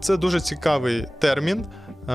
Це дуже цікавий термін,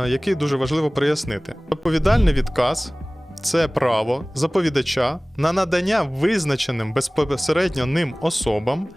який дуже важливо прояснити. Відповідальний відказ це право заповідача на надання визначеним безпосередньо ним особам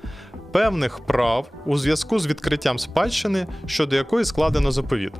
певних прав у зв'язку з відкриттям спадщини, щодо якої складено заповіт.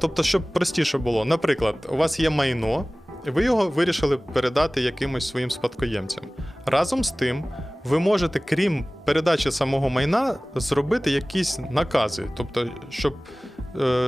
Тобто, щоб простіше було, наприклад, у вас є майно, і ви його вирішили передати якимось своїм спадкоємцям. Разом з тим, ви можете, крім передачі самого майна, зробити якісь накази, тобто, щоб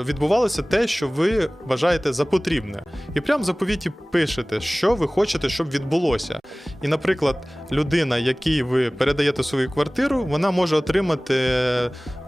відбувалося те, що ви вважаєте за потрібне. І прямо в заповіті пишете, що ви хочете, щоб відбулося. І, наприклад, людина, якій ви передаєте свою квартиру, вона може отримати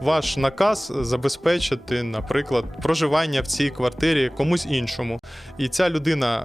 ваш наказ забезпечити, наприклад, проживання в цій квартирі комусь іншому. І ця людина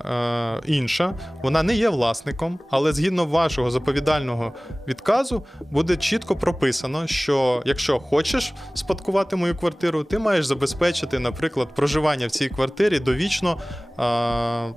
е, інша, вона не є власником, але згідно вашого заповідального відказу буде чітко прописано, що якщо хочеш спадкувати мою квартиру, ти маєш забезпечити, наприклад, проживання в цій квартирі довічно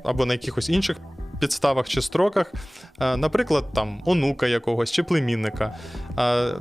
або на якихось інших. Підставах чи строках, наприклад, там онука якогось чи племінника.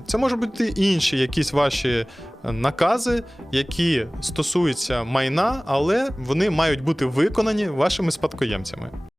Це можуть бути інші якісь ваші накази, які стосуються майна, але вони мають бути виконані вашими спадкоємцями.